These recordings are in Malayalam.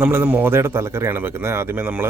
നമ്മളിന്ന് മോതയുടെ തലക്കറിയാണ് വെക്കുന്നത്. ആദ്യമേ നമ്മൾ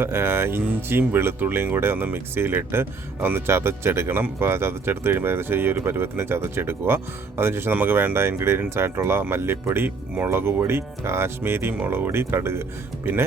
ഇഞ്ചിയും വെളുത്തുള്ളിയും കൂടെ ഒന്ന് മിക്സിയിലിട്ട് ഒന്ന് ചതച്ചെടുക്കണം. അപ്പോൾ ചതച്ചെടുത്ത് കഴിയുമ്പോൾ ഏകദേശം ഈ ഒരു പരുവത്തിന് ചതച്ചെടുക്കുക. അതിനുശേഷം നമുക്ക് വേണ്ട ഇൻഗ്രീഡിയൻസ് ആയിട്ടുള്ള മല്ലിപ്പൊടി മുളക് പൊടി കാശ്മീരി മുളക് പൊടി കടുക്. പിന്നെ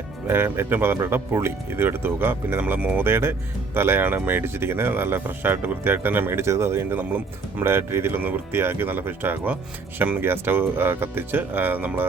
ഏറ്റവും പ്രധാനപ്പെട്ട പുളി. ഇത് എടുത്ത് വെക്കുക. പിന്നെ നമ്മൾ മോതയുടെ തലയാണ് മേടിച്ചിരിക്കുന്നത്. നല്ല ഫ്രഷായിട്ട് വൃത്തിയായിട്ട് തന്നെ മേടിച്ചത്. അത് കഴിഞ്ഞ് നമ്മളും നമ്മുടെ രീതിയിലൊന്ന് വൃത്തിയാക്കി നല്ല ഫ്രഷാക്കുക ശേഷം ഗ്യാസ് സ്റ്റവ് കത്തിച്ച് നമ്മൾ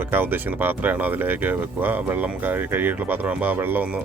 വെക്കാൻ ഉദ്ദേശിക്കുന്ന പാത്രമാണ് അതിലേക്ക് വെക്കുക. വെള്ളം കഴി- കഴുകിയിട്ടുള്ള പാത്രമാകുമ്പോൾ ആ വെള്ളം ഒന്ന്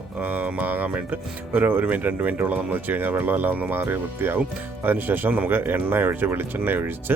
മാങ്ങാൻ വേണ്ടി ഒരു ഒരു മിനിറ്റ് രണ്ട് മിനിറ്റ് മിനിറ്റോളം നമ്മൾ വെച്ച് കഴിഞ്ഞാൽ വെള്ളം എല്ലാം ഒന്ന് മാറി വൃത്തിയാവും. അതിനുശേഷം നമുക്ക് എണ്ണ ഒഴിച്ച് വെളിച്ചെണ്ണ ഒഴിച്ച്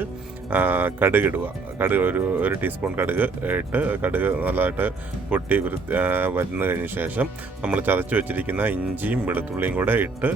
കടുക് ഇടുക കടുക് ഒരു ഒരു ടീസ്പൂൺ കടുക് ഇട്ട് കടുക് നല്ലതായിട്ട് പൊട്ടി വൃത്തി വരുന്ന കഴിഞ്ഞ ശേഷം നമ്മൾ ചതച്ച് വെച്ചിരിക്കുന്ന ഇഞ്ചിയും വെളുത്തുള്ളിയും കൂടെ ഇട്ട്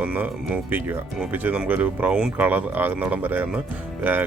ഒന്ന് മൂപ്പിക്കുക. മൂപ്പിച്ച് നമുക്കൊരു ബ്രൗൺ കളർ ആകുന്നിടം വരെ ഒന്ന്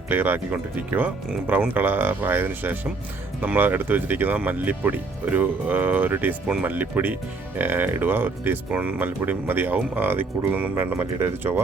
ക്ലിയർ ആക്കിക്കൊണ്ടിരിക്കുക. ബ്രൗൺ കളർ ആയതിനു ശേഷം നമ്മൾ എടുത്തു വെച്ചിരിക്കുന്ന മല്ലിപ്പൊടി. ഒരു ഒരു ടീസ്പൂൺ മല്ലിപ്പൊടി ഇടുക. ഒരു ടീസ്പൂൺ മല്ലിപ്പൊടി മതിയാവും. അതിൽ കൂടുതലൊന്നും വേണ്ട മല്ലിയുടെ ഒരു ചൊവ്വ.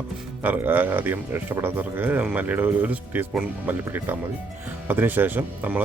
അധികം ഇഷ്ടപ്പെടാത്തവർക്ക് മല്ലിയുടെ ഒരു ഒരു ടീസ്പൂൺ മല്ലിപ്പൊടി ഇട്ടാൽ മതി. അതിനുശേഷം നമ്മൾ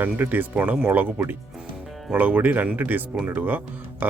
രണ്ട് ടീസ്പൂണ് മുളക് പൊടി. മുളക് പൊടി രണ്ട് ടീസ്പൂൺ ഇടുക. ആ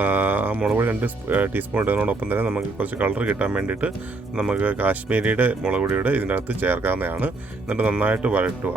മുളക് പൊടി രണ്ട് ടീസ്പൂൺ ഇടുന്നതോടൊപ്പം തന്നെ നമുക്ക് കുറച്ച് കളർ കിട്ടാൻ വേണ്ടിയിട്ട് നമുക്ക് കാശ്മീരിയുടെ മുളക് പൊടിയുടെ ഇതിനകത്ത് ചേർക്കാവുന്നതാണ്. എന്നിട്ട് നന്നായിട്ട് വഴട്ടുക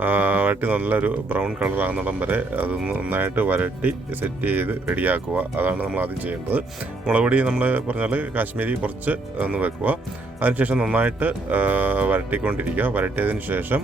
ആ, വഴട്ടി നല്ലൊരു ബ്രൗൺ കളർ ആകുന്നിടം വരെ അതൊന്ന് നന്നായിട്ട് വരട്ടി സെറ്റ് ചെയ്ത് റെഡിയാക്കുക. അതാണ് നമ്മൾ ആദ്യം ചെയ്യേണ്ടത്. മുളകുപൊടി നമ്മൾ പറഞ്ഞാൽ കാശ്മീരി കുറച്ച് ഒന്ന് വെക്കുക. അതിനുശേഷം നന്നായിട്ട് വരട്ടിക്കൊണ്ടിരിക്കുക. വരട്ടിയതിന് ശേഷം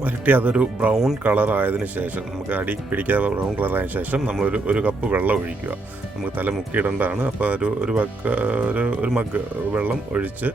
വരട്ടി അതൊരു ബ്രൗൺ കളർ ആയതിനു ശേഷം നമുക്ക് അടി പിടിക്കാതെ ബ്രൗൺ കളർ ആയതിനു ശേഷം നമ്മളൊരു ഒരു കപ്പ് വെള്ളം ഒഴിക്കുക. നമുക്ക് തല മുക്കിയിടേണ്ടതാണ്. അപ്പോൾ ഒരു ഒരു ഒരു ഒരു മഗ് വെള്ളം ഒഴിച്ച്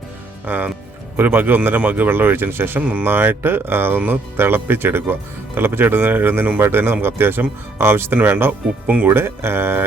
ഒരു മഗ് ഒന്നര മഗ് വെള്ളം ഒഴിച്ചതിന് ശേഷം നന്നായിട്ട് അതൊന്ന് തിളപ്പിച്ചെടുക്കുക. തിളപ്പിച്ചെടുന്ന ഇടുന്നതിന് മുമ്പായിട്ട് തന്നെ നമുക്ക് അത്യാവശ്യം ആവശ്യത്തിന് വേണ്ട ഉപ്പും കൂടെ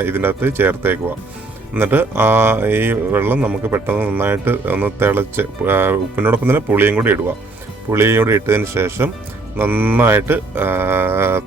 ഇതിന്റെ അകത്ത് ചേർത്തേക്കുക. എന്നിട്ട് ആ ഈ വെള്ളം നമുക്ക് പെട്ടെന്ന് നന്നായിട്ട് ഒന്ന് തിളച്ച് ഉപ്പിനോടൊപ്പം തന്നെ പുളിയും കൂടി ഇടുക. പുളിയും കൂടി ഇട്ടതിന് ശേഷം നന്നായിട്ട്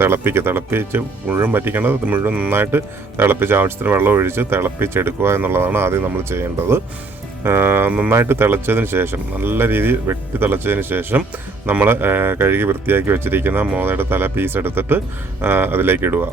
തിളപ്പിക്കുക. തിളപ്പിച്ച് മുഴുവൻ പറ്റിക്കേണ്ടത് മുഴുവൻ നന്നായിട്ട് തിളപ്പിച്ച് ആവശ്യത്തിന് വെള്ളം ഒഴിച്ച് തിളപ്പിച്ചെടുക്കുക എന്നുള്ളതാണ് ആദ്യം നമ്മൾ ചെയ്യേണ്ടത്. നന്നായിട്ട് തിളച്ചതിന് ശേഷം നല്ല രീതിയിൽ വെട്ടി തിളച്ചതിന് ശേഷം നമ്മൾ കഴുകി വൃത്തിയാക്കി വെച്ചിരിക്കുന്ന മോതയുടെ തല പീസ് എടുത്തിട്ട് അതിലേക്ക് ഇടുക.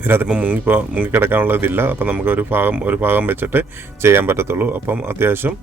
ഇതിനകത്തിപ്പോൾ മുങ്ങിപ്പോ മുങ്ങിക്കിടക്കാനുള്ളതില്ല. അപ്പം നമുക്ക് ഒരു ഭാഗം ഒരു ഭാഗം വെച്ചിട്ട് ചെയ്യാൻ പറ്റത്തുള്ളൂ. അപ്പം അത്യാവശ്യം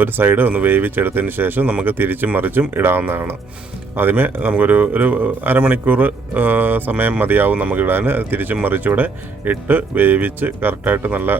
ഒരു സൈഡ് ഒന്ന് വേവിച്ചെടുത്തതിന് ശേഷം നമുക്ക് തിരിച്ചും മറിച്ചും ഇടാവുന്നതാണ്. ആദ്യമേ നമുക്കൊരു ഒരു അരമണിക്കൂർ സമയം മതിയാവും നമുക്ക് ഇടാൻ തിരിച്ചും മറിച്ചൂടെ ഇട്ട് വേവിച്ച് കറക്റ്റായിട്ട് നല്ല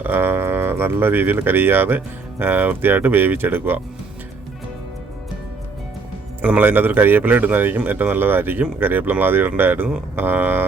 നല്ല രീതിയിൽ കരിയാതെ വൃത്തിയായിട്ട് വേവിച്ചെടുക്കുക. നമ്മൾ അതിന്റെ അകത്തൊരു കരിയേപ്പില ഇടുന്നതായിരിക്കും ഏറ്റവും നല്ലതായിരിക്കും. കരിയേപ്പില നമ്മൾ ആദ്യം ഇടേണ്ടതായിരുന്നു.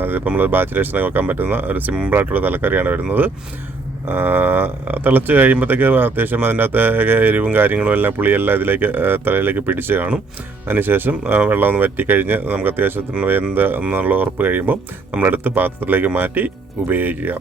അതിപ്പോൾ നമ്മൾ ബാച്ചിലേഴ്സിനൊക്കെ വെക്കാൻ പറ്റുന്ന ഒരു സിമ്പിളായിട്ടുള്ള തലക്കറിയാണ് വരുന്നത്. തിളച്ച് കഴിയുമ്പോഴത്തേക്ക് അത്യാവശ്യം അതിന്റെ അകത്ത് എരിവും കാര്യങ്ങളും എല്ലാം പുളിയെല്ലാം ഇതിലേക്ക് തലയിലേക്ക് പിടിച്ച് കാണും. അതിനുശേഷം വെള്ളം ഒന്ന് വറ്റി കഴിഞ്ഞ് നമുക്ക് അത്യാവശ്യത്തിന് വെന്ത് എന്നുള്ള ഉറപ്പ് കഴിയുമ്പോൾ നമ്മളെടുത്ത് പാത്രത്തിലേക്ക് മാറ്റി ഉപയോഗിക്കുക.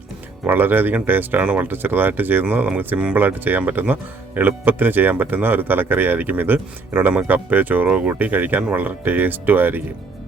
വളരെയധികം ടേസ്റ്റാണ് വളരെ ചെറുതായിട്ട് ചെയ്യുന്നത്. നമുക്ക് സിമ്പിളായിട്ട് ചെയ്യാൻ പറ്റുന്ന എളുപ്പത്തിന് ചെയ്യാൻ പറ്റുന്ന ഒരു തലക്കറി ആയിരിക്കും ഇത്. ഇതിനോട് നമുക്ക് കപ്പയോ ചോറോ കൂട്ടി കഴിക്കാൻ വളരെ ടേസ്റ്റും ആയിരിക്കും.